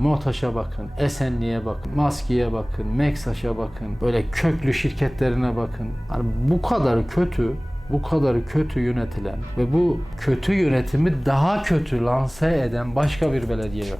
MOTAŞ'a bakın, Esenli'ye bakın, Maski'ye bakın, Meksaş'a bakın, böyle köklü şirketlerine bakın. Hani bu kadar kötü, bu kadar kötü yönetilen ve bu kötü yönetimi daha kötü lanse eden başka bir belediye yok.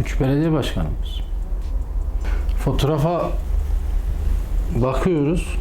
Üç belediye başkanımız. Fotoğrafa bakıyoruz.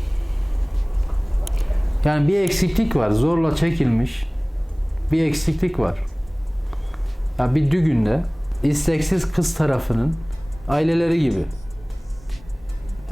Yani bir eksiklik var. Zorla çekilmiş bir eksiklik var. Ya bir düğünde isteksiz kız tarafının aileleri gibi.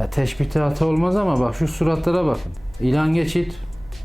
Ya teşbihte hata olmaz ama bak şu suratlara bakın. İlhan Geçit,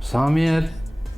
Sami Er,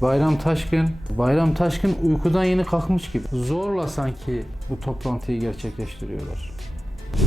Bayram Taşkın. Bayram Taşkın uykudan yeni kalkmış gibi. Zorla sanki bu toplantıyı gerçekleştiriyorlar.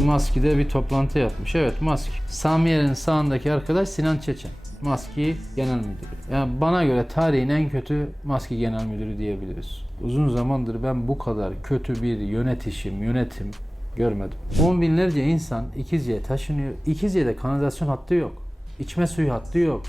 Maski'de bir toplantı yapmış. Evet Maski. Sami Er'in sağındaki arkadaş Sinan Çeçen. Maski Genel Müdürü. Yani bana göre tarihin en kötü Maski Genel Müdürü diyebiliriz. Uzun zamandır ben bu kadar kötü bir yönetişim, yönetim görmedim. On binlerce insan İkizce'ye taşınıyor. İkizce'de kanalizasyon hattı yok. İçme suyu hattı yok.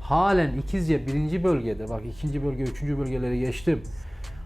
Halen İkizce birinci bölgede, bak ikinci bölge, üçüncü bölgeleri geçtim.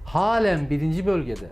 Halen birinci bölgede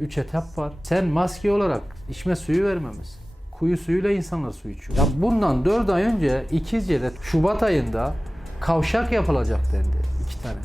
3 etap var. Sen maske olarak içme suyu vermemişsin. Kuyu suyuyla insanlar su içiyor. Ya bundan 4 ay önce İkizce'de Şubat ayında kavşak yapılacak dendi. iki tane.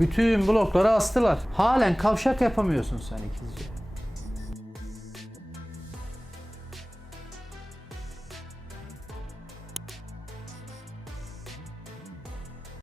Bütün blokları astılar. Halen kavşak yapamıyorsun sen İkizce.